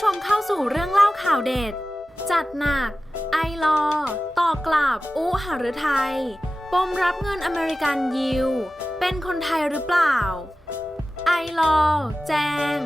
ชมเข่าวเด็ด จัดหนัก ไอรอ ต่อกลับอุหฤทัยปมรับเงินอเมริกันยิว เป็นคนไทยหรือเปล่า ไอรอ แจง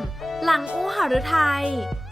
หลังอุหฤทัย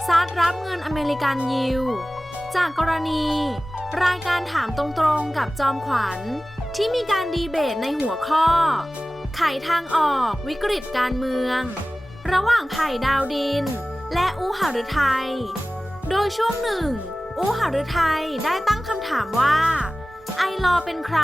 ซัดรับเงินอเมริกันยิว จากกรณี รายการถามตรงๆกับจอมขวัญ ที่มีการดีเบตในหัวข้อ ไขทางออกวิกฤตการเมือง ระหว่างไผ่ดาวดิน และอุหฤทัย โดยช่วงหนึ่งอุหฤทัยได้ตั้งคำถามว่า ไอรอเป็นใคร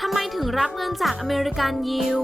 ทำไมถึงรับเงินจากอเมริกันยิว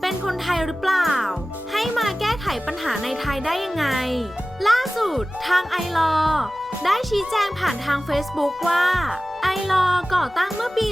เป็นคนไทยหรือเปล่า ให้มาแก้ไขปัญหาในไทยได้ยังไง ล่าสุดทางไอรอได้ชี้แจงผ่านทาง Facebook ว่าไอรอก่อตั้งเมื่อปี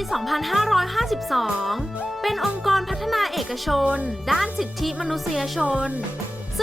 2552 เป็นองค์กรพัฒนาเอกชน ด้านสิทธิมนุษยชน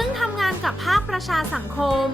ซึ่งทำงานกับภาคประชาสังคม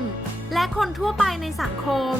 และคนทั่วไปในสังคม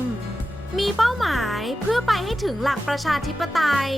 มีเป้าหมายเพื่อไปให้ถึงหลักประชาธิปไตย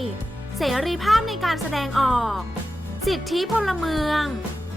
เสรีภาพในการแสดงออก สิทธิพลเมือง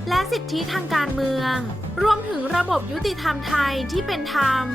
และสิทธิทางการเมือง รวมถึงระบบยุติธรรมไทยที่เป็นธรรม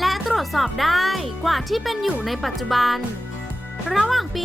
และตรวจสอบได้กว่าที่เป็นอยู่ในปัจจุบัน ระหว่างปี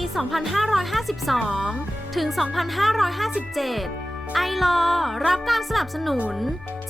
2552 ถึง 2557 ไอรอรับการสนับสนุน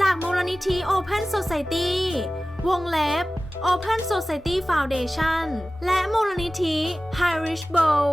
จากมูลนิธิ Open Society วงเล็บ Open Society Foundation และมูลนิธิ High Rich Bowl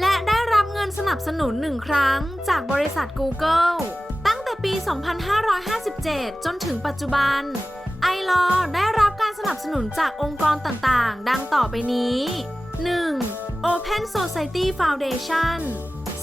และได้รับเงินสนับสนุนหนึ่งครั้งจากบริษัท Google ตั้งแต่ปี 2557 จนถึงปัจจุบัน ไอรอได้รับการสนับสนุนจากองค์กรต่างๆ ดังต่อไปนี้ 1. Open Society Foundation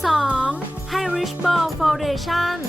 2. High Rich Bowl Foundation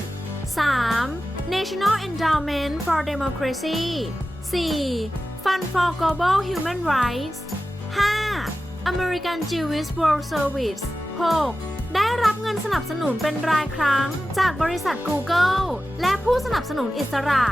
3. National Endowment for Democracy 4. Fund for Global Human Rights 5. American Jewish World Service 6. ได้รับเงินสนับสนุนเป็นรายครั้ง จากบริษัท Google และผู้สนับสนุนอิสระ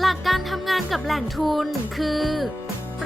หลักการทำงานกับแหล่งทุนคือ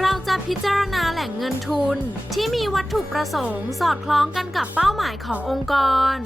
เราจะพิจารณาแหล่งเงินทุน ที่มีวัตถุประสงค์ สอดคล้องกันกับเป้าหมายขององค์กร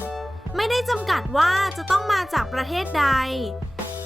ไม่ได้จำกัดว่าจะต้องมาจากประเทศใด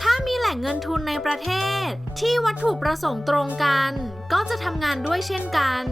ถ้ามีแหล่งเงินทุนในประเทศ ที่วัตถุประสงค์ตรงกัน ก็จะทำงานด้วยเช่นกัน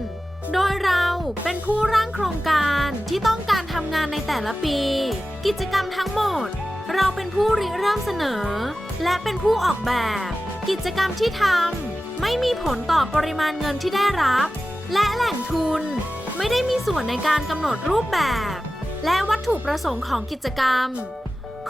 โดยเราเป็นผู้ร่างโครงการที่ต้องการทำงานในแต่ละปี กิจกรรมทั้งหมด เราเป็นผู้ริเริ่มเสนอ และเป็นผู้ออกแบบ กิจกรรมที่ทำไม่มีผลต่อปริมาณเงินที่ได้รับ และแหล่งทุนไม่ได้มีส่วนในการกำหนดรูปแบบ และวัตถุประสงค์ของกิจกรรม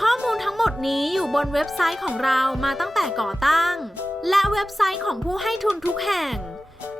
ข้อมูลทั้งหมดนี้อยู่บนเว็บไซต์ของเรามาตั้งแต่ก่อตั้ง และเว็บไซต์ของผู้ให้ทุนทุกแห่ง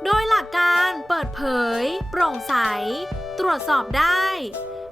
โดยหลักการเปิดเผย โปร่งใส ตรวจสอบได้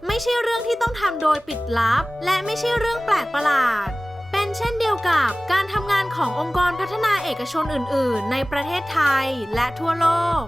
ไม่ใช่เรื่องที่ต้องทำโดยปิดลับ และไม่ใช่เรื่องแปลกประหลาด เป็นเช่นเดียวกับการ ขององค์กรพัฒนาเอกชนอื่น ๆ ในประเทศไทยและทั่วโลก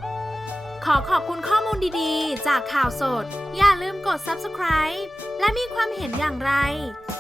ขอขอบคุณข้อมูลดีๆ จากข่าวสด อย่าลืมกด subscribe และมีความเห็นอย่างไร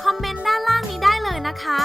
คอมเมนต์ด้านล่างนี้ได้เลยนะคะ